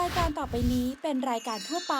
รายการต่อไปนี้เป็นรายการทั่วไป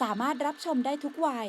สามารถรับชมได้ทุกวัย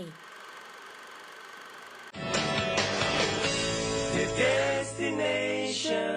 The destination.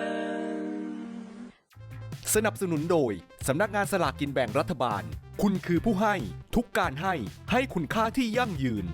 สนับสนุนโดย สำนักงานสลากกินแบ่งรัฐบาล คุณคือผู้ให้ ทุกการให้ ให้คุณค่าที่ยั่งยืน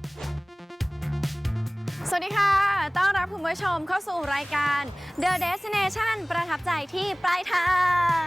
สวัสดีค่ะ ต้อนรับคุณผู้ชมเข้าสู่รายการ The Destination ประทับใจที่ปลายทาง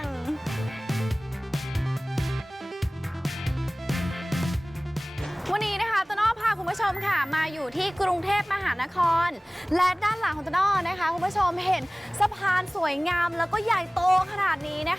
วันนี้นะคะต้นอ้อพาคุณผู้ชมค่ะ มาอยู่ที่กรุงเทพมหานคร และด้านหลังของต้นอ้อนะคะ คุณผู้ชมเห็นสะพานสวยงามแล้วก็ใหญ่โตขนาดนี้นะคะ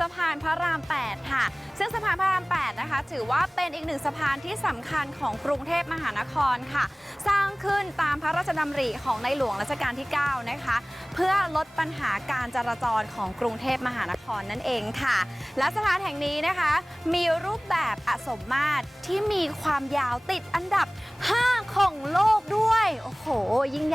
สะพานพระราม 8 ค่ะ ซึ่งสะพานพระราม 8 นะคะ ถือว่าเป็นอีกหนึ่งสะพานที่สำคัญของกรุงเทพมหานครค่ะ สร้างขึ้นตามพระราชดำริของในหลวงรัชกาลที่ 9 นะคะ เพื่อลดปัญหาการจราจรของกรุงเทพมหานครนั่นเองค่ะ และสะพานแห่งนี้นะคะ มีรูปแบบอสมมาตรที่มีความยาวติดอันดับ 5 ของโลกด้วย โอ้โห ยิ่งให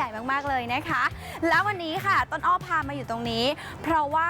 ญ่มากๆเลยนะคะ แล้ววันนี้ค่ะ ต้นอ้อพามาอยู่ตรงนี้ เพราะว่า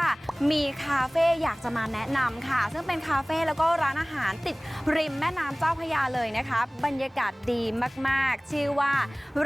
มีคาเฟ่อยากจะมาแนะนำค่ะ ซึ่งเป็นคาเฟ่แล้วก็ร้านอาหารติดริมแม่น้ำเจ้าพยาเลยนะคะ บรรยากาศดีมากๆ ชื่อว่า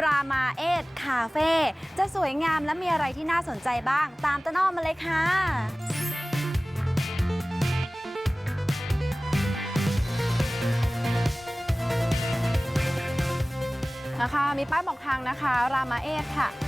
รามาเอทคาเฟ่จะสวยงามและมีอะไรที่น่าสนใจบ้าง ตามต้นอ้อมาเลยค่ะนะคะมีป้ายบอกทางนะคะ รามาเอทค่ะ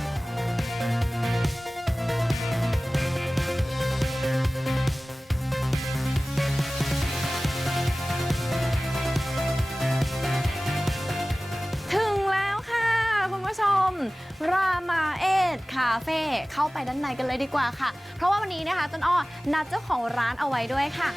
รามาเอทคาเฟ่เข้าไปด้านในกันเลยดีกว่าค่ะ เพราะว่าวันนี้นะคะต้นอ้อนัดเจ้าของร้านเอาไว้ด้วยค่ะ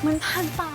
เหมันผ่านป่า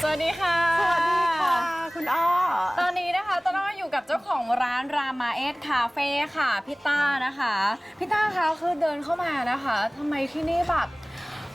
สวัสดีค่ะ สวั ตอนนี้นะคะต้นอ้ออยู่กับเจ้าของร้านรามาเอสคาเฟ่ค่ะพี่ต้านะคะพี่ต้าคะคือเดินเข้ามานะคะทำไมที่นี่แบบ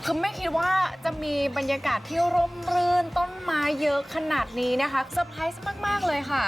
คือไม่คิดว่าจะมีบรรยากาศที่ร่มรื่นต้นไม้เยอะขนาดนี้นะคะเซอร์ไพรส์มาก ๆ เลยค่ะ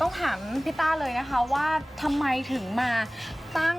ต้องถามพี่ต้าเลยนะคะว่าทำไมถึงมา ตั้ง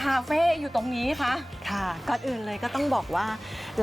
คาเฟ่อยู่ตรงนี้คะ ค่ะก่อนอื่นเลยก็ต้องบอกว่า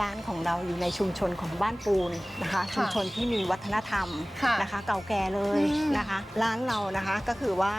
ร้านของเราอยู่ในชุมชนของบ้านปูนนะคะ ชุมชนที่มีวัฒนธรรมค่ะนะคะ เก่าแก่เลยอืม นะคะ ร้านเรานะคะก็คือว่า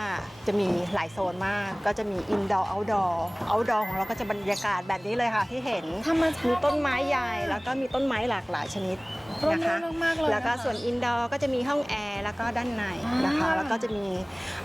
จะมีหลายโซนมากก็จะมีอินดอร์เอาท์ดอร์เอาท์ดอร์ของเราก็จะบรรยากาศแบบนี้เลยค่ะที่เห็น ธรรมชาติมีต้นไม้ใหญ่แล้วก็มีต้นไม้หลากหลายชนิดร่มนะคะ รื่นมากๆเลยแล้วก็นะคะ ส่วนอินดอร์ก็จะมีห้องแอร์แล้วก็ด้านในนะคะ อ่าแล้วก็จะมี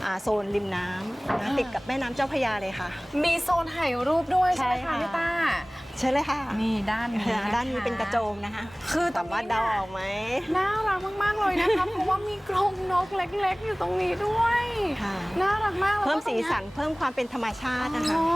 อ่าโซนริมน้ำนะอ่า ติดกับแม่น้ำเจ้าพระยาเลยค่ะมีโซนถ่ายรูปด้วยใช่ไหมใช่คะค่ะพี่ต้าเชิญเลยค่ะนี่ด้านนี้ะคะ ด้านนี้เป็นกระโจมนะคะคือตรสางมารถนี้เดาเนี่ยออกไหมน่ารักมากๆเลยนะคะ เพราะว่ามีกรงนกเล็กๆ อยู่ตรงนี้ด้วย ค่ะ น่ารักมากแล้วก็เพิ่มสีตรงนี้ย สันเพิ่มความเป็นธรรมชาตินะคะ อ๋อ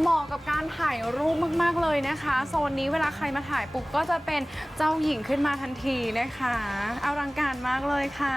เหมาะกับการถ่ายรูปมาก ๆ เลยนะคะ โซนนี้เวลาใครมาถ่ายปุ๊บก็จะเป็นเจ้าหญิงขึ้นมาทันทีนะคะอลังการมากเลยค่ะ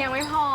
ยังไม่พอ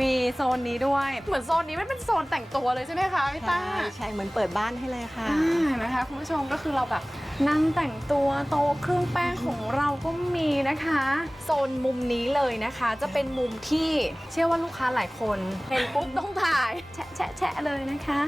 มีโซนนี้ด้วย เหมือนโซนนี้มันเป็นโซนแต่งตัวเลยใช่ไหมคะพี่ต้า ใช่ใช่เหมือนเปิดบ้านให้เลยค่ะ อ่าเห็นไหมคะคุณผู้ชมก็คือเราแบบนั่งแต่งตัวโต๊ะเครื่องแป้งของเราก็มีนะคะ โซนมุมนี้เลยนะคะ จะเป็นมุมที่เชื่อว่าลูกค้าหลายคน เห็นปุ๊บต้องถ่าย แชะแชะแชะเลยนะคะ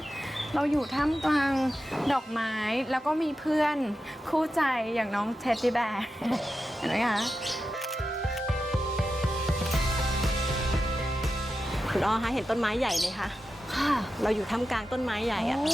เราอยู่ท่ามกลางดอกไม้แล้วก็มีเพื่อนคู่ใจอย่างน้องเท็ดดี้แบร์เห็นไหมคะ คุณอ้อคะเห็นต้นไม้ใหญ่ไหมคะค่ะ เราอยู่ท่ามกลางต้นไม้ใหญ่อะโอ้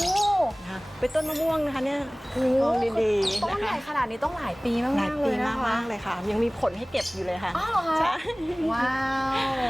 นะคะเป็นต้นมะม่วงนะคะเนี่ยโหมองดีๆต้นนะใหญ่คะขนาดนี้ต้องหลายปีมากหลายๆเลปียนะมากคะมากๆเลยค่ะ ยังมีผลให้เก็บอยู่เลยค่ะอ้าวเหรอคะใช่ว้า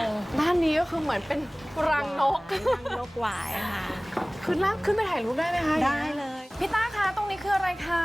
วด้านนี้ก็คือเหมือนเป็นรังนกรังนกหวายค่ะขึ้นแล้วขึ้นไปถ่ายรูปได้ไหมคะได้เลย พี่ต้าคะตรงนี้คืออะไรคะ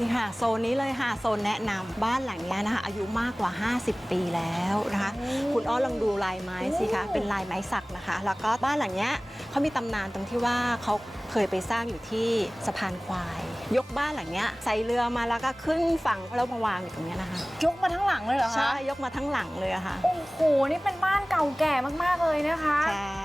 นี่ค่ะโซนนี้เลยค่ะโซนแนะนำบ้านหลังเนี้ยนะคะอายุมากกว่า 50 ปีแล้วนะคะคุณอ้อลองดูลายไม้สิคะเป็นลายไม้สักนะคะ แล้วก็บ้านหลังเนี้ยเขามีตำนานตรงที่ว่าเขาเคยไปสร้างอยู่ที่สะพานควาย ยกบ้านหลังเนี้ยใส่เรือมาแล้วก็ขึ้นฝั่งแล้วมาวางอยู่ตรงเนี้ยนะคะยกมาทั้งหลังเลยเหรอคะใช่ยกมาทั้งหลังเลยอะค่ะโอ้โหนี่เป็นบ้านเก่าแก่มากๆเลยนะคะใช่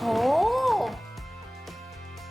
โอ้โห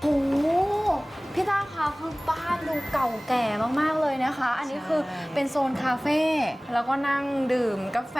โอ้โห พี่ต้าคะคือบ้านดูเก่าแก่มากๆเลยนะคะ อันนี้คือเป็นโซนคาเฟ่แล้วก็นั่งดื่มกาแฟ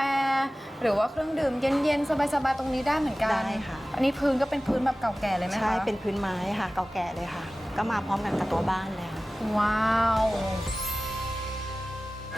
หรือว่าเครื่องดื่มเย็นๆ สบายๆ ตรงนี้ได้เหมือนกันได้ค่ะ อันนี้พื้นก็เป็นพื้นแบบเก่าแก่เลยไหมคะใช่เป็นพื้นไม้ค่ะเก่าแก่เลยค่ะ ก็มาพร้อมกันกับตัวบ้านเลยค่ะว้าว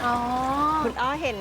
อ๋อ คุณอ้อเห็น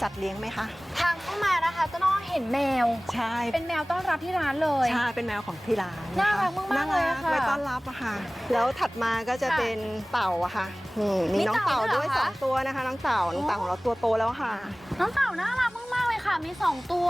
สัตว์เลี้ยงไหมคะ ทางเข้ามานะคะต้นอ้อเห็นแมว ใช่ เป็นแมวต้อนรับที่ร้านเลย ใช่ เป็นแมวของที่ร้านน่ารักมากๆน่เลยอะค่ะ ไว้ต้อนรับอะค่ะ แล้วถัดมาก็จะค่ะเป็นเต่าอะค่ะนี่มีมีน้องเต่าเต่าด้วยด้วยเหรอสคะองตัวนะคะ น้องเต่า น้องเต่าของเราตัวโตแล้วค่ะ น้องเต่าน่ารักมากๆเลยค่ะ มี 2 ตัว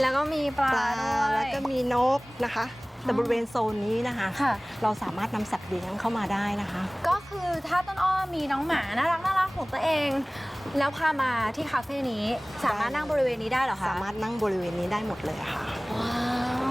แล้วก็มีปลาปลาด้วยแล้วก็มีนกนะคะ แต่บริเวณโซนนี้นะคะ ค่ะ เราสามารถนำสัตว์เลี้ยงเข้ามาได้นะคะ ก็คือถ้าต้นอ้อมีน้องหมาน่ารักน่ารักของตัวเอง แล้วพามาที่คาเฟ่นี้สามารถนั่งบริเวณนี้ได้เหรอคะ สามารถนั่งบริเวณนี้ได้หมดเลยค่ะ ว้า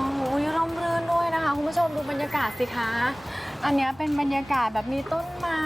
วอุ้ยร่มรื่นด้วยนะคะ คุณผู้ชมดูบรรยากาศสิคะ อันเนี้ยเป็นบรรยากาศแบบมีต้นไม้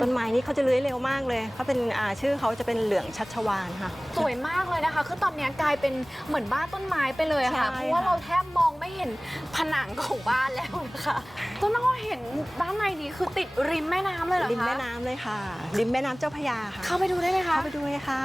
ต้นไม้นี้เขาจะเลื้อยเร็วมากเลยเขาเป็นอ่าชื่อเขาจะเป็นเหลืองชัชวานค่ะ สวยมากเลยนะคะ คือตอนเนี้ยกลายเป็นเหมือนบ้านต้นไม้ไปเลยอะค่ะ ใช่เพราะว่าค่ะ เราแทบมองไม่เห็นผนังของบ้านแล้วนะคะต้นอ้อเห็นด้านในนี้คือติดริมแม่น้ำเลยเหรอคะริมแม่น้ำเลยค่ะ ริมแม่น้ำเจ้าพระยาค่ะเข้าไปดูได้ไหมคะ เข้าไปดูเลยค่ะ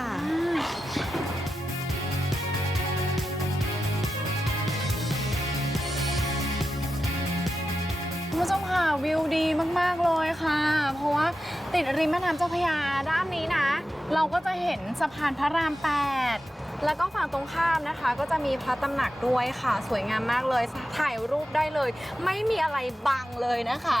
คุณผู้ชมค่ะวิวดีมาก ๆ เลยค่ะ เพราะว่าติดริมแม่น้ำเจ้าพระยาด้านนี้นะ เราก็จะเห็นสะพานพระราม 8 แล้วก็ฝั่งตรงข้ามนะคะ ก็จะมีพระตำหนักด้วยค่ะ สวยงามมากเลย ถ่ายรูปได้เลย ไม่มีอะไรบังเลยนะคะ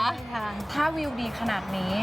ถ้าวิวดีขนาดนี้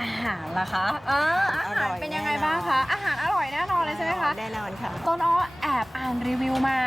อาหารล่ะคะเอออาหารอร่อยเป็นยังไงแน่นอนบ้างคะ อาหารอร่อยแน่นอนเลยใช่ไหมคะแน่นอนค่ะ ต้นอ้อแอบอ่านรีวิวมา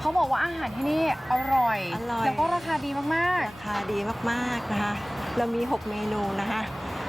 เขาบอกว่าอาหารที่นี่อร่อยอร่อยแล้วก็ราคาดีมากราคาดีมากๆนะคะ เรามี 6 เมนูนะคะ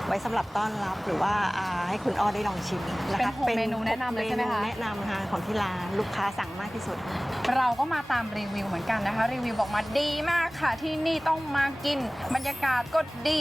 ไว้สำหรับต้อนรับหรือว่าอ่าให้คุณอ้อได้ลองชิมนะคะเป็นหกเมนูแนะนำเลยใช่ไหมคะเนูแนะนำนะคะของที่ร้านลูกค้าสั่งมากที่สุดๆเราก็มาตามรีวิวเหมือนกันนะคะ รีวิวบอกมาดีมากค่ะ ที่นี่ต้องมากิน บรรยากาศก็ดี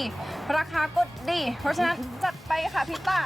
ราคาก็ดี เพราะฉะนั้นจัดไปค่ะพี่ต้า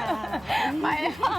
ค่ะ ไปค่ะ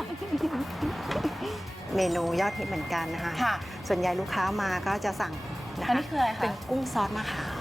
เมนูยอดฮิตเหมือนกันนะคะ ค่ะส่วนใหญ่ลูกค้ามาก็จะสั่งนะอันคะนี้คืออะไรคะเป็นกุ้งซอสมะขามอ่า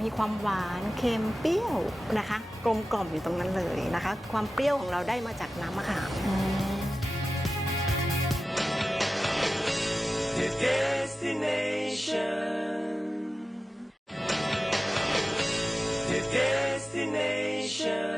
มีความหวานเค็มเปรี้ยวนะคะกลมกล่อมอยู่ตรงนั้นเลยนะคะ ความเปรี้ยวของเราได้มาจากน้ำมะขาม The destination. The destination.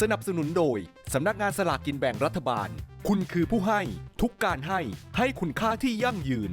สนับสนุนโดย สำนักงานสลากกินแบ่งรัฐบาล คุณคือผู้ให้ ทุกการให้ ให้คุณค่าที่ยั่งยืน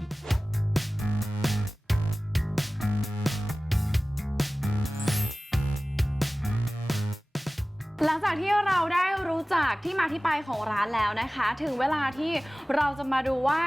รู้จักที่มาที่ไปของร้านแล้วนะคะ ถึงเวลาที่เราจะมาดูว่า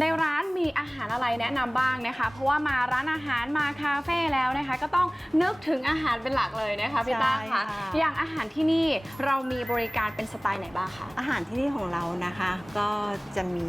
ในร้านมีอาหารอะไรแนะนำบ้างนะคะ เพราะว่ามาร้านอาหารมาคาเฟ่แล้วนะคะ ก็ต้องนึกถึงอาหารเป็นหลักเลยนะคะพี่ต้าใช่ค่ะค่ะอย่างอาหารที่นี่เรามีบริการเป็นสไตล์ไหนบ้างคะอาหารที่นี่ของเรานะคะ ก็จะมี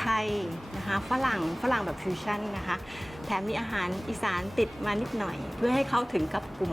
ไทยนะคะฝรั่งฝรั่งแบบฟิวชั่นนะคะแถมมีอาหารอีสานติดมานิดหน่อย เพื่อให้เข้าถึงกับกลุ่ม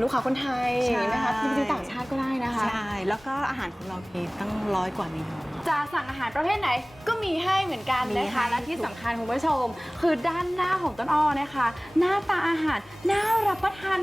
ลูกค้าคนไทยใช่ นะคะจริงๆต่างชาติก็ได้นะคะ ใช่ แล้วก็อาหารของเรามีตั้งร้อยกว่าเมนู จะสั่งอาหารประเภทไหนก็มีให้เหมือนกันมีนะคะ ให้และที่สำคัญคุณผู้ชม คือด้านหน้าของต้นอ้อนะคะ หน้าตาอาหารน่ารับประทาน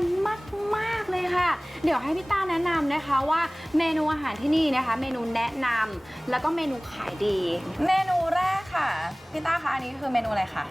มากๆเลยค่ะ เดี๋ยวให้พี่ต้าแนะนำนะคะว่าเมนูอาหารที่นี่นะคะ เมนูแนะนำแล้วก็เมนูขายดี เมนูแรกค่ะพี่ต้าคะอันนี้คือเมนูอะไรคะ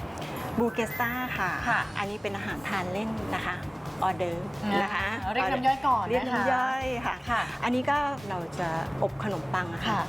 บูเกสต้าค่ะ ค่ะ อันนี้เป็นอาหารทานเล่นนะคะ ออเดอร์นะคะเรียกน้ำย่อยก่อนเรียกนะคะน้ำย่อยค่ะค่ะ อันนี้ก็เราจะอบขนมปังอะค่ะค่ะ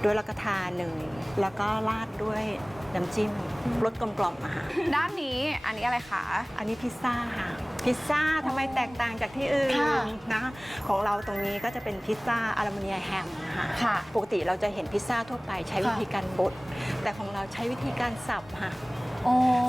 โดยเราก็ทาเนยแล้วก็ราดด้วยน้ำจิ้มรสกลมๆอะค่ะด้านนี้อันนี้อะไรคะ อันนี้พิซซ่าค่ะ พิซซ่าทำไมแตกต่างจากที่อื่นค่ะนะของเราตรงนี้ก็จะเป็นพิซซ่าอาราโมเนียแฮมนะคะค่ะ ปกติเราจะเห็นพิซซ่าทั่วไปใช้ค่ะวิธีการบดแต่ของเราใช้วิธีการสับค่ะโอ้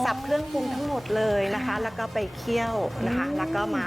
สับเครื่องปรุงทั้งหมดเลยนะคะ แล้วก็ไปเคี่ยวนะคะอืมแล้วก็มา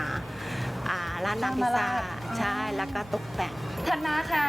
อ่าราดน้ำพิซซ่ามาราดใช่แล้วก็ตกแต่งถัดมาค่ะ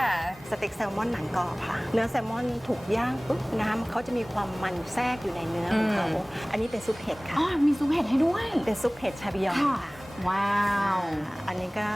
สเต็กแซลมอนหนังกรอบค่ะ เนื้อแซลมอนถูกย่างปุ๊บน้ำเขาจะมีความมันแทรกอยู่ในเนื้อของเขาอืมอันนี้เป็นซุปเห็ดค่ะ อ๋อ มีซุปเห็ดให้ด้วย เป็นซุปเห็ดชาบิยองค่ะค่ะ ว้าว อันนี้ก็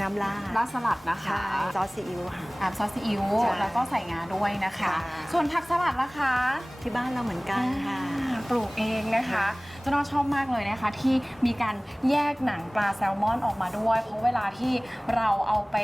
น้ำราดราดสลัดนะคะใช่ซอสซีอิ๊วค่ะแอบซอสซีอิ๊วใช่แล้วก็ใส่งาด้วยนะคะ ค่ะ ส่วนผักสลัดล่ะคะ ที่บ้านเราเหมือนกันค่ะ อ่าปลูกเองนะคะค่ะเจ้าน้องชอบมากเลยนะคะ ที่มีการแยกหนังปลาแซลมอนออกมาด้วย เพราะเวลาที่เราเอาไป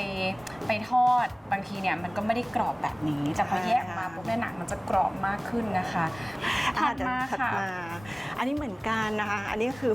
ไปทอดบางทีเนี่ยมันก็ไม่ได้กรอบแบบนี้ แต่พอแยกออกมาปุ๊บเนี่ยหนังมันจะกรอบมากขึ้นนะคะ ถัดเดี๋ยวมาถัดค่ะมา อันนี้เหมือนกันนะคะ อันนี้ก็คือ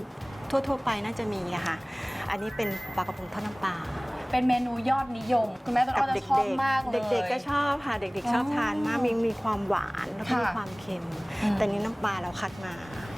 ทั่ว ๆ ไปน่าจะมีอะค่ะ อันนี้เป็นปลากระพงทอดน้ำปลาเป็นเมนูยอดนิยม คุณแม่ต้นกัอ้อจะเด็กชอบมากเลยๆเด็กๆก็ชอบค่ะ เด็กๆชอบอ๋อทานมากมีมีความหวานแล้วก็มีค่ะความเค็มอืมแต่นี้น้ำปลาเราคัดมา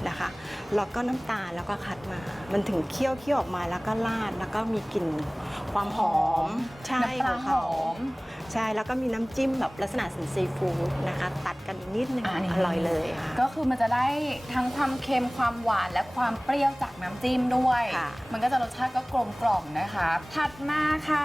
นะคะแล้วก็น้ำตาลแล้วก็คัดมา มันถึงเคี่ยวเคี่ยวออกมาแล้วก็ราดแล้วก็มีกลิ่นความหอมใช่น้ำปลาของหเขาอม ใช่แล้วก็มีน้ำจิ้มแบบลักษณะเป็นซีฟู้ดนะคะ ตัดกันอีกนิดนึงอ่านี่ อร่อยเลยค่ะ ก็คือมันจะได้ทั้งความเค็มความหวานและความเปรี้ยวจากน้ำจิ้มด้วย ค่ะ มันก็จะรสชาติก็กลมกล่อมนะคะ ถัดมาค่ะ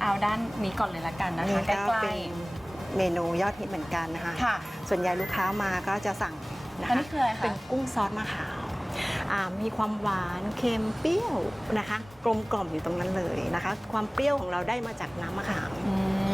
เอาด้านนี้ก่อนเลยละกันนะคะนี่ใกก็ล้เป็นเมนูยอดฮิตเหมือนกันนะคะ ๆ ค่ะ ส่วนใหญ่ลูกค้ามาก็จะสั่งนะอันคะ นี้คืออะไรคะ เป็นกุ้งซอสมะขามอ่ามีความหวานเค็มเปรี้ยวนะคะ กลมกล่อมอยู่ตรงนั้นเลยนะคะ ความเปรี้ยวของเราได้มาจากน้ำมะขาม อืม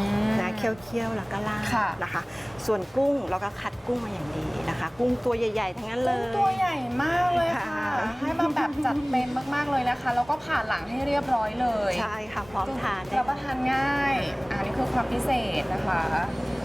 นะ เคี่ยวๆแล้วก็ราดค่ะนะคะ ส่วนกุ้งเราก็คัดกุ้งมาอย่างดีนะคะ กุ้งตัวใหญ่ๆทั้งนั้นเลกุ้งย ตัวใหญ่มากเลยค่ะ ค่ะ ให้มาแบบจัดเต็มมากๆเลยนะคะ แล้วก็ผ่าหลังให้เรียบร้อยเลยใช่ค่ะพร้อมทานได้รับประทานง่าย อันนี้คือความพิเศษนะคะ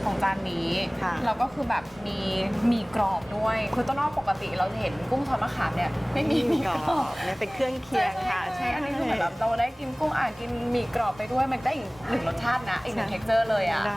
ของจานนี้ค่ะเราก็คือแบบมีหมีกรอบด้วย คือต้นอ้อปกติเราจะเห็นกุ้งทอดมะขามเนี่ยไม่มีหมีกรอบเนี่ยเป็นเครื่องเคียงค่ะใช่อันนี้คือเหมือนแบบเราได้กินกุ้งอ่านกินหมี่กรอบไปด้วยมันได้อีกหนึ่งรสชาตินะอีกหนึ่งใช่เท็กเจอร์เลยอะได้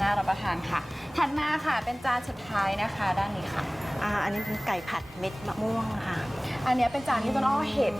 น่ารับประทานค่ะถัดมาค่ะเป็นจานสุดท้ายนะคะ ด้านนี้ค่ะอ่าอันนี้เป็นไก่ผัดเม็ดมะม่วงค่ะ อันเนี้ยเป็นจานที่ต้นอ้อเห็น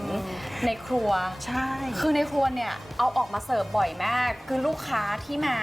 ในครัว ใช่ คือในครัวเนี่ยเอาออกมาเสิร์ฟบ่อยมาก คือลูกค้าที่มา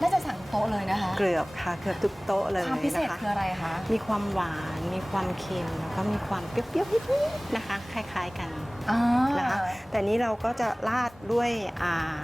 น่าจะสั่งโต๊ะเลยนะคะ เกือบค่ะเกือบทุกโต๊ะเลยความพิเศษนะคะคืออะไรคะ มีความหวานมีความเค็มแล้วก็มีความเปรี้ยวๆนิดๆนะคะ คล้ายๆกันอ่านะคะแต่นี้เราก็จะราดด้วยอ่า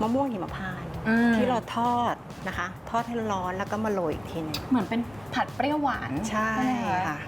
มะม่วงหิมพานต์อืมที่เราทอดนะคะ ทอดให้ร้อนแล้วก็มาโรยอีกทีหนึงเหมือนเป็นผัดเปรี้ยวหวานใช่ไหมคะค่ะ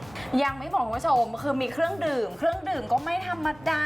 ยังไม่บอกคุณผู้ชมคือมีเครื่องดื่ม เครื่องดื่มก็ไม่ธรรมดา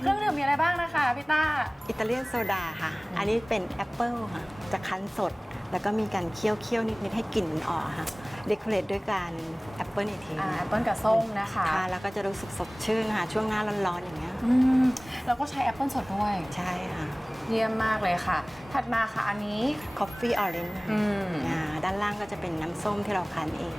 เครื่องดื่มมีอะไรบ้างนะคะพี่ต้า อิตาเลียนโซดาค่ะ อันนี้เป็นแอปเปิลค่ะ จะคั้นสด แล้วก็มีการเคี่ยวเคี่ยวๆนิดๆให้กลิ่นมันออกค่ะเดคอเรทด้วยการแอปเปิลอีกทีอ่าแอปเปิ้ลกับส้มนะคะทานแล้วก็จะรู้สึกสดชื่นค่ะ ช่วงหน้าร้อนๆอย่างเงี้ยอืมแล้วก็ใช้แอปเปิ้ลสดด้วย ใช่ค่ะ เยี่ยมมากเลยค่ะ ถัดมาค่ะอันนี้ Coffee Orange ค่ะอืม อ่าด้านล่างก็จะเป็นน้ำส้มที่เราคั้นเอง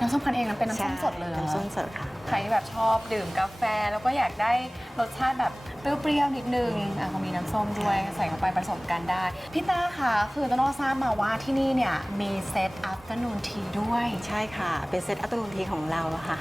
น้ำส้มคั้นเองนั้นเป็นน้ำส้มสดเลยเหรอน้ำส้มสดค่ะ ใครที่แบบชอบดื่มกาแฟแล้วก็อยากได้รสชาติแบบเปรี้ยวๆนิดนึงอะเขามีน้ำส้มด้วยใส่เข้าไปผสมกันได้พี่ต้าค่ะคือต้นอ้อทราบมาว่าที่นี่เนี่ยมีเซตอั t เ r n o o n tea ด้วย ใช่ค่ะ เป็นเซตอัตโนมัติของเราอะค่ะ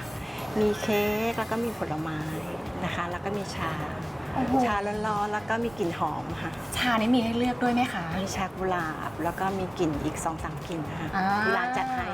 มีเค้กแล้วก็มีผลไม้นะคะ แล้วก็มีชาโอ้โห ชาร้อนๆแล้วก็มีกลิ่นหอมค่ะ ชานี่มีให้เลือกด้วยไหมคะ มีชากุหลาบแล้วก็มีกลิ่นอีก2อสามกลิ่นนะคะอ่ที่ร้านจัดให้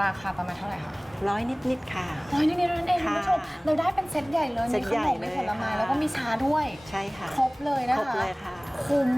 ราคาประมาณเท่าไหร่คะร้อยนิดๆค่ะ ร้อยนิดๆเท่านั้นเองคุณค่ะผู้ชมเราได้เป็นเซตใหญ่เลยเซมีตขใหญ่นมมีผลไม้เลยค่ะแล้วก็มีชาด้วย ใช่ค่ะ ครบเลยนะคะ ครบเลยค่ะ คุ้ม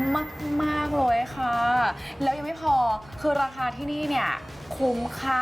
มาก ๆ เลยค่ะ แล้วยังไม่พอคือราคาที่นี่เนี่ย คุ้มค่า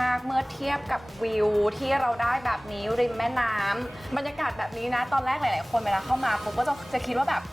มาก ๆ เมื่อเทียบกับวิวที่เราได้แบบนี้ริมแม่น้ำบรรยากาศแบบนี้นะ ตอนแรกหลาย ๆ คนเวลาเข้ามาปุ๊บก็จะจะคิดว่าแบบ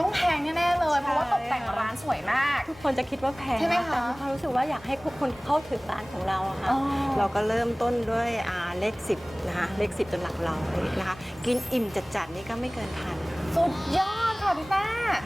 ต้องแพงแน่ ๆ เลย เพราะว่าตกแต่งร้านสวยมาก ทุกคนจะคิดว่าแพงใช่ไหมคะแต่มีความรู้สึกว่าอยากให้ทุกคนเข้าถึงร้านของเราอะค่ะ อ๋อ เราก็เริ่มต้นด้วยอ่าเลข10นะคะ เลข10จนหลักร้อยนะคะ กินอิ่มจัดๆนี่ก็ไม่เกินพัน สุดยอดค่ะพี่ป้า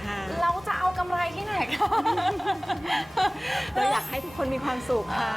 ค่ะ เราจะเอากำไรที่ไหนคะ เราอยากให้ทุกคนมีความสุขค่ะ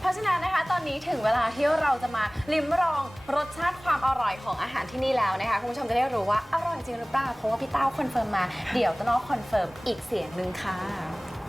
เพราะฉะนั้นนะคะตอนนี้ถึงเวลาที่เราจะมาลิ้มลองรสชาติความอร่อยของอาหารที่นี่แล้วนะคะคุณผู้ชมจะได้รู้ว่าอร่อยจริงหรือเปล่าเพราะว่าพี่เต้าคอนเฟิร์มมาเดี๋ยวต้นอ้อคอนเฟิร์มอีกเสียงหนึ่งค่ะ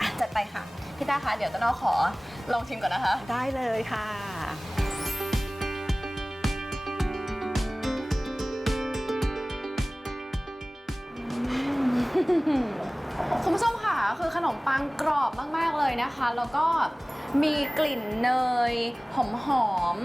อะจัดไปค่ะพี่ต้าคะเดี๋ยวต้นอ้อขอลองชิมก่อนนะคะ ได้เลยค่ะ คุณผู้ชมค่ะคือขนมปังกรอบมาก ๆ เลยนะคะ แล้วก็มีกลิ่นเนย หอมหอม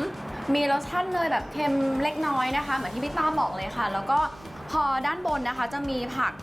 มีรสชาติเนยแบบเค็มเล็กน้อยนะคะ เหมือนที่พี่ต้าบอกเลยค่ะ แล้วก็พอด้านบนนะคะจะมีผัก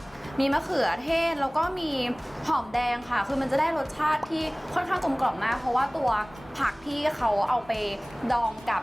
มีมะเขือเทศแล้วก็มีหอมแดงค่ะ คือมันจะได้รสชาติที่ค่อนข้างกลมกล่อมมาก เพราะว่าตัวผักที่เขาเอาไปดองกับ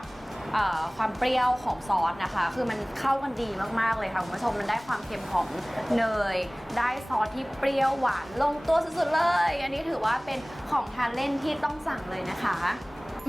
เอ่อความเปรี้ยวของซอสนะคะ คือมันเข้ากันดีมากๆเลยค่ะคุณผู้ชมมันได้ความเค็มของเนย ได้ซอสที่เปรี้ยวหวานลงตัวสุดๆเลย อันนี้ถือว่าเป็นของทานเล่นที่ต้องสั่งเลยนะคะ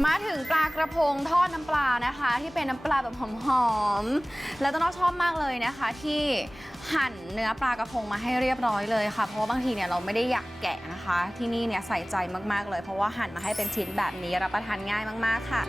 มาถึงปลากระพงทอดน้ำปลานะคะ ที่เป็นน้ำปลาแบบหอมๆแล้วต้นอ้อชอบมากเลยนะคะ ที่หั่นเนื้อปลากระพงมาให้เรียบร้อยเลยค่ะ เพราะว่าบางทีเนี่ยเราไม่ได้อยากแกะนะคะ ที่นี่เนี่ยใส่ใจมากๆเลย เพราะว่าหั่นมาให้เป็นชิ้นแบบนี้รับประทานง่ายมากๆค่ะ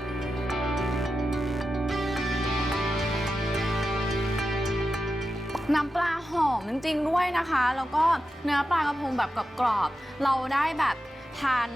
น้ำปลาหอมจริงๆด้วยนะคะ แล้วก็เนื้อปลากระพงแบบกรอบๆเราได้แบบทาน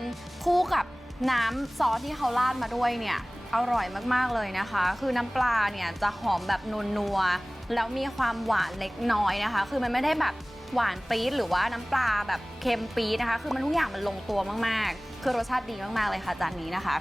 คู่กับน้ำซอสที่เขาราดมาด้วยเนี่ยอร่อยมากๆเลยนะคะ คือน้ำปลาเนี่ยจะหอมแบบนัวๆแล้วมีความหวานเล็กน้อยนะคะ คือมันไม่ได้แบบหวานปี๊ดหรือว่าน้ำปลาแบบเค็มปี๊ดนะคะ คือมันทุกอย่างมันลงตัวมากๆ คือรสชาติดีมากๆเลยค่ะจานนี้นะคะ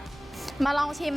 มาลองชิม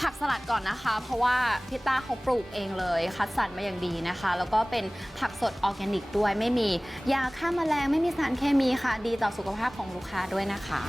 ผักสลัดก่อนนะคะ เพราะว่าพี่ต้าเขาปลูกเองเลย คัดสรรมาอย่างดีนะคะ แล้วก็เป็นผักสดออร์แกนิกด้วย ไม่มียาฆ่าแมลงไม่มีสารเคมีค่ะ ดีต่อสุขภาพของลูกค้าด้วยนะคะ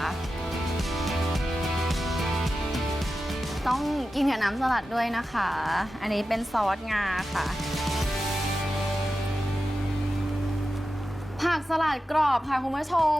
ต้องกินกับน้ำสลัดด้วยนะคะ อันนี้เป็นซอสงาค่ะ ผักสลัดกรอบค่ะคุณผู้ชม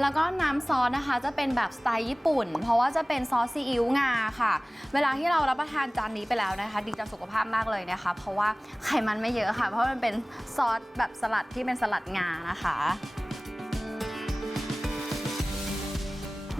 แล้วก็น้ำซอสนะคะ จะเป็นแบบสไตล์ญี่ปุ่น เพราะว่าจะเป็นซอสซีอิ๊วงาค่ะ เวลาที่เรารับประทานจานนี้ไปแล้วนะคะ ดีต่อสุขภาพมากเลยนะคะ เพราะว่าไขมันไม่เยอะค่ะ เพราะมันเป็นซอสแบบสลัดที่เป็นสลัดงานะคะ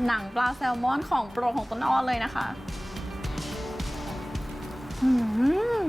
หนังปลาแซลมอนของโปรของต้นอ้อเลยนะคะ อืม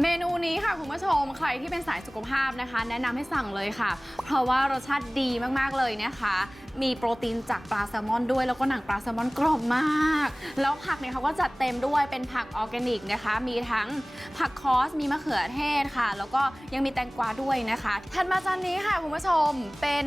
เมนูนี้ค่ะคุณผู้ชมใครที่เป็นสายสุขภาพนะคะ แนะนำให้สั่งเลยค่ะ เพราะว่ารสชาติดีมากๆเลยนะคะ มีโปรตีนจากปลาแซลมอนด้วย แล้วก็หนังปลาแซลมอนกรอบมาก แล้วผักเนี่ยเขาก็จัดเต็มด้วยเป็นผักออร์แกนิกนะคะ มีทั้งผักคอสมีมะเขือเทศค่ะ แล้วก็ยังมีแตงกวาด้วยนะคะถัดมาจานนี้ค่ะคุณผู้ชมเป็น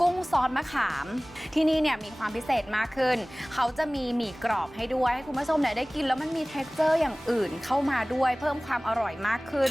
กุ้งซอสมะขาม ที่นี่เนี่ยมีความพิเศษมากขึ้น เขาจะมีหมี่กรอบให้ด้วย ให้คุณผู้ชมเนี่ยได้กินแล้วมันมี t e x t อร์อย่างอื่นเข้ามาด้วย เพิ่มความอร่อยมากขึ้น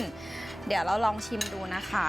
เดี๋ยวเราลองชิมดูนะคะ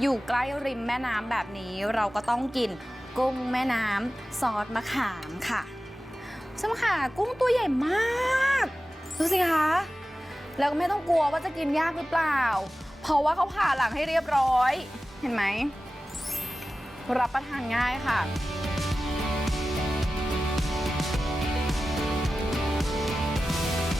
อยู่ใกล้ริมแม่น้ำแบบนี้เราก็ต้องกินกุ้งแม่น้ำซอสมะขามค่ะใช่ไหมค่ะกุ้งตัวใหญ่มากดูสิคะแล้วไม่ต้องกลัวว่าจะกินยากหรือเปล่า เพราะว่าเขาผ่าหลังให้เรียบร้อย เห็นไหม รับประทานง่ายค่ะ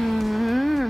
อืม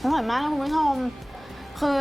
อร่อยมากนะคุณผู้ชม คือ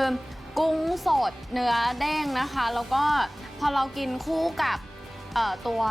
กุ้งสดเนื้อเด้งนะคะ แล้วก็พอเรากินคู่กับเอ่อตัว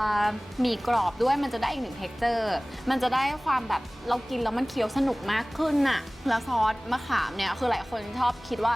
หมี่กรอบด้วยมันจะได้อีกหนึ่งเท็กเจอร์ มันจะได้ความแบบเรากินแล้วมันเคี้ยวสนุกมากขึ้นน่ะ แล้วซอสมะขามเนี่ยคือหลายคนชอบคิดว่า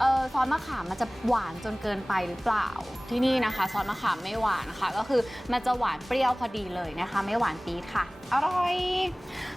เออซอสมะขามมันจะหวานจนเกินไปหรือเปล่า ที่นี่นะคะซอสมะขามไม่หวานนะคะ ก็คือมันจะหวานเปรี้ยวพอดีเลยนะคะ ไม่หวานปี๊ดค่ะ อร่อย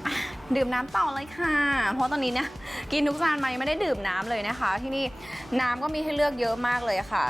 อะดื่มน้ำต่อเลยค่ะ เพราะตอนนี้เนี่ยกินทุกจานมายังไม่ได้ดื่มน้ำเลยนะคะ ที่นี่น้ำก็มีให้เลือกเยอะมากเลยค่ะ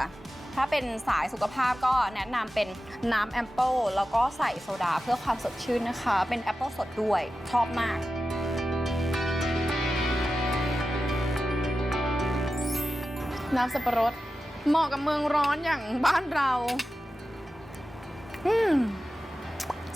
ถ้าเป็นสายสุขภาพก็แนะนำเป็นน้ำแอปเปิลแล้วก็ใส่โซดาเพื่อความสดชื่นนะคะ เป็นแอปเปิลสดด้วยชอบมาก น้ำสับปะรด เหมาะกับเมืองร้อนอย่างบ้านเรา อืม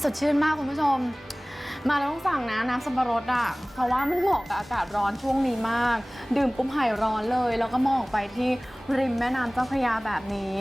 สดชื่นมากคุณผู้ชม มาแล้วต้องสั่งนะน้ำสับปะรดอะ เพราะว่ามันเหมาะกับอากาศร้อนช่วงนี้มาก ดื่มปุ๊บหายร้อนเลย แล้วก็มองออกไปที่ริมแม่น้ำเจ้าพระยาแบบนี้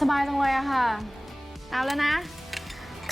สบายจังเลยอะค่ะ เอาแล้วนะ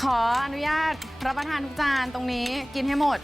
ขออนุญาตรับประทานทุกจานตรงนี้กินให้หมด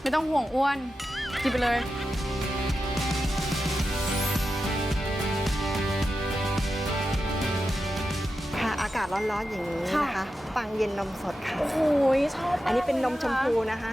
ไม่ต้องห่วงอ้วน กินไปเลยากาศร้อนๆอย่างนี้ค่ะนะคะ ปังเย็นนมสดค่ะ โอ้โหชอบมากอันนี้เป็นนมลยะชคะมพูนะคะ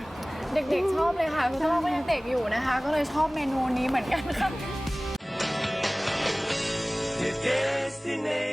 เด็กๆชอบเลยค่ะคือต้นก็ยังเด็กอยู่นะคะ ก็เลยชอบเมนูนี้เหมือนกันค่ะ The destination.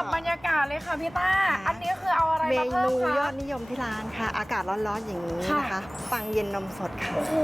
กับบรรยากาศเลยค่ะพี่ต้า อันนี้คือเอาอะไรเมมาเพิ่มนูคะ ยอดนิยมที่ร้านค่ะ อากาศร้อนๆอย่างนี้ค่ะนะคะ ปังเย็นนมสดค่ะ โอ้โห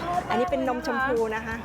ชอบมากอันนี้เป็นนมลยะชมพูนะคะ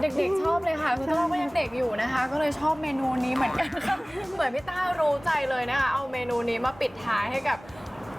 เด็กๆชอบเลยค่ะคือต้นอ้อก็ยังเด็กอยู่นะคะ ก็เลยชอบเมนูนี้เหมือนกันค่ะเหมือนพี่ต้ารู้ใจเลยนะคะ เอาเมนูนี้มาปิดท้ายให้กับ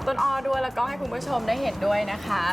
ต้นอ้อด้วยแล้วก็ให้คุณผู้ชมได้เห็นด้วยนะคะ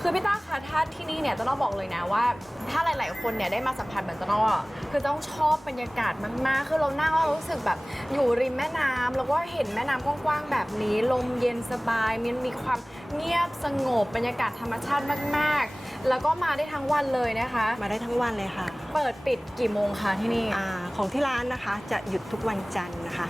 คือพี่ต้าคะถ้าที่นี่เนี่ยต้นอ้อบอกเลยนะว่า ถ้าหลาย ๆ คนเนี่ยได้มาสัมผัสเหมือนต้นอ้อคือต้องชอบบรรยากาศมากๆคือเรานั่งแล้วรู้สึกแบบอยู่ริมแม่น้ำแล้วก็เห็นแม่น้ำกว้างๆแบบนี้ลมเย็นสบายมันมีความเงียบสงบบรรยากาศธรรมชาติมากๆ แล้วก็มาได้ทั้งวันเลยนะคะ มาได้ทั้งวันเลยค่ะเปิดปิดกี่โมงคะที่นี่ อาของที่ร้านนะคะจะหยุดทุกวันจันทร์นะคะ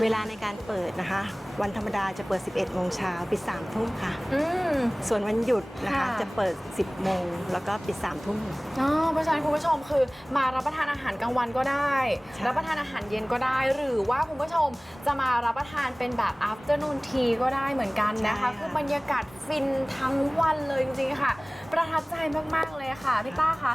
เวลาในการเปิดนะคะ วันธรรมดาจะเปิด 11โมงเช้าปิด3ทุ่มค่ะ อืม ส่วนวันหยุดนะคะ ค่ะ จะเปิด 10โมงแล้วก็ปิด3ทุ่ม อ๋อเพราะฉะนั้นคุณผู้ชมคือมารับประทานอาหารกลางวันก็ได้ ใช่ รับประทานอาหารเย็นก็ได้ หรือว่าคุณผู้ชมจะมารับประทานเป็นแบบ afternoon tea ก็ได้เหมือนกันนะคะ คือบรรยากาศฟินทั้งวันเลยจริงๆค่ะ ประทับใจมากๆเลยค่ะพี่ต้าคะ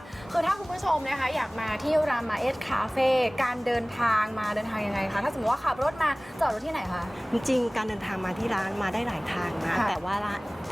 คือถ้าคุณผู้ชมนะคะอยากมาที่รามาเอสคาเฟ่การเดินทางมาเดินทางยังไงคะ ถ้าสมมติว่าขับรถมาจอดรถที่ไหนคะ จริงๆการเดินทางมาที่ร้านมาได้หลายทางนะ ค่ะแต่ว่า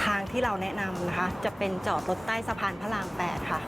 ทางที่เราแนะนำนะคะ จะเป็นจอดรถใต้สะพานพระราม 8 ค่ะ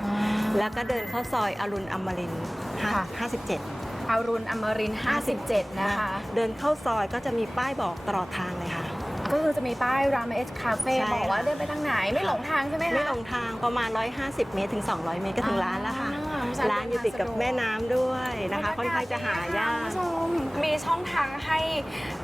แล้วก็เดินเข้าซอยอรุณอมรินทร์ห้าค่ะ57อรุณอมรินทร์57 นะคะ เดินเข้าซอยก็จะมีป้ายบอกตลอดทางเลยค่ะ ก็คือจะมีป้ายรามาเอสคาเฟ่ใช่ บอกว่าเดินไปทางไหนไม่หลงทางใช่ไหมคะ ไม่หลงทางประมาณ 150 เมตรถึง 200 เมตรก็ถึงร้านแล้วค่ะ อ่าเพราะฉะนั้นร้านอยู่ติดกับแม่น้ำด้วยนะคะบรรค่อนข้างจะหายาก คุณผู้ชมมีช่องทางให้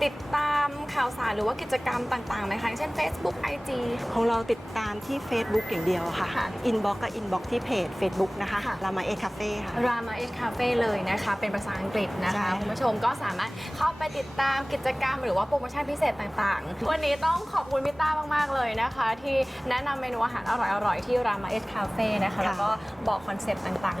ติดตามข่าวสารหรือว่ากิจกรรมต่างๆไหมคะอย่างเช่น Facebook IG ของเราติดตามที่ Facebook อย่างเดียวค่ะ ค่ะ อินบ็อกกับอินบ็อกที่เพจ Facebook นะคะค่ะ รามาเอคาเฟ่ค่ะ รามาเอสคาเฟ่เลยนะคะ เป็นภาษาอังกฤษนะใช่ คะ คุณผู้ชมก็สามารถเข้าไปติดตามกิจกรรมหรือว่าโปรโมชั่นพิเศษต่างๆ วันนี้ต้องขอบคุณพิต้ามากๆเลยนะคะ ที่แนะนำเมนูอาหารอร่อยๆ ที่รามาเอสคาเฟ่นะคะ แล้วก็บอกคอนเซปต์ต่างๆ ใ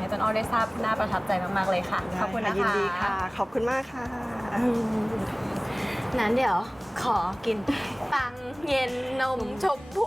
ห้ต้นอ้อได้ทราบน่าประทับใจมากๆเลยค่ะ ขอบคุณนะคะ ยินดีค่ะ ขอบคุณมากค่ะนั้นเดี๋ยวขอกินปังเย็นนมชมพู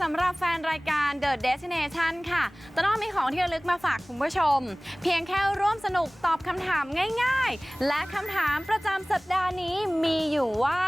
สำหรับแฟนรายการ The Destination ค่ะตอนอ้มีของที่ระลึกมาฝากคุณผู้ชม เพียงแค่ร่วมสนุกตอบคำถามง่าย ๆ และคำถามประจำสัปดาห์นี้มีอยู่ว่า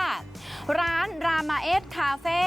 ร้านรามาเอสคาเฟ่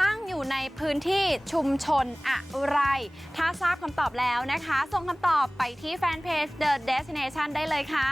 ตั้งอยู่ในพื้นที่ชุมชนอะไร ถ้าทราบคำตอบแล้วนะคะ ส่งคำตอบไปที่แฟนเพจ The Destination ได้เลยค่ะ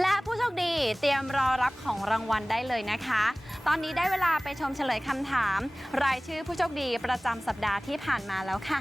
และผู้โชคดีเตรียมรอรับของรางวัลได้เลยนะคะ ตอนนี้ได้เวลาไปชมเฉลยคำถาม รายชื่อผู้โชคดีประจำสัปดาห์ที่ผ่านมาแล้วค่ะ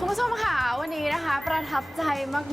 คุณผู้ชมค่ะ วันนี้นะคะประทับใจ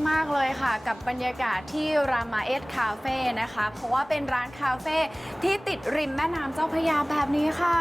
มาก ๆ เลยค่ะ กับบรรยากาศที่รามาเอสคาเฟ่นะคะ เพราะว่าเป็นร้านคาเฟ่ที่ติดริมแม่น้ำเจ้าพระยาแบบนี้ค่ะ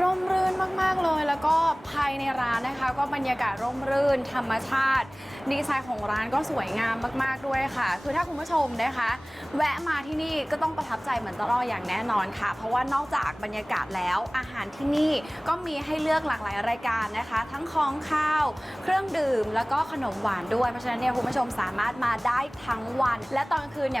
ร่มรื่นมาก ๆ เลย แล้วก็ภายในร้านนะคะ ก็บรรยากาศร่มรื่น ธรรมชาติ ดีไซน์ของร้านก็สวยงามมาก ๆ ด้วยค่ะ คือถ้าคุณผู้ชมนะคะ แวะมาที่นี่ก็ต้องประทับใจเหมือนตลอดอย่างแน่นอนค่ะ เพราะว่านอกจากบรรยากาศแล้วอาหารที่นี่ก็มีให้เลือกหลากหลายรายการนะคะ ทั้งของข้าว เครื่องดื่มแล้วก็ขนมหวานด้วย เพราะฉะนั้นเนี่ยคุณผู้ชมสามารถมาได้ทั้งวัน และตอนกลางคืนเนี่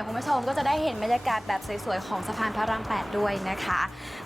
ยคุณผู้ชมก็จะได้เห็นบรรยากาศแบบสวยๆของสะพานพระราม 8 ด้วยนะคะ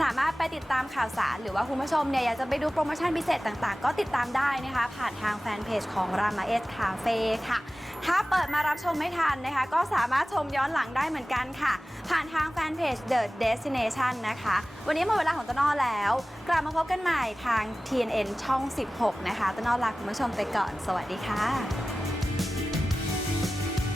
สามารถไปติดตามข่าวสาร หรือว่าคุณผู้ชมเนี่ยอยากจะไปดูโปรโมชั่นพิเศษต่างๆ ก็ติดตามได้นะคะ ผ่านทางแฟนเพจของ Rama S Cafe ค่ะถ้าเปิดมารับชมไม่ทันนะคะ ก็สามารถชมย้อนหลังได้เหมือนกันค่ะ ผ่านทางแฟนเพจ The Destination นะคะ วันนี้หมดเวลาของต้นอ้อแล้ว กลับมาพบกันใหม่ทาง TNN ช่อง 16 นะคะต้นอ้อลาคุณผู้ชมไปก่อน สวัสดีค่ะ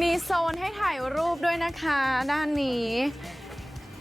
มีโซนให้ถ่ายรูปด้วยนะคะ ด้านนี้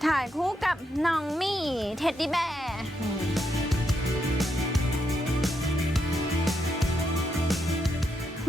ถ่ายคู่กับน้องมี่ เท็ดดี้แบร์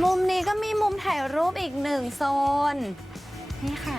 มุมนี้ก็มีมุมถ่ายรูปอีกหนึ่งโซน นี่ค่ะ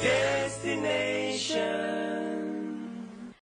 destination.